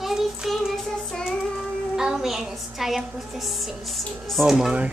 Everything is a sound. Oh man, it's tied up with the scissors. Oh my.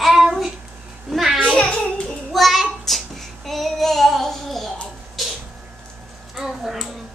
Oh my. what the heck? Oh my gosh. Oh,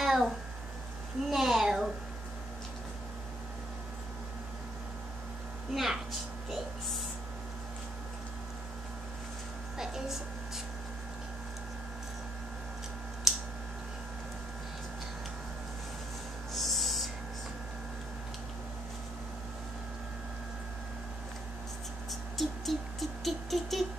Oh, no. Not this. What is it?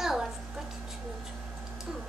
Oh, I forgot to change. Oh.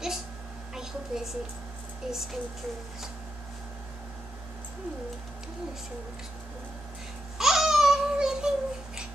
This, I hope this is, is improved. Hmm, this looks Everything,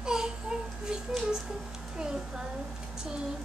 everything is good. Rainbow team,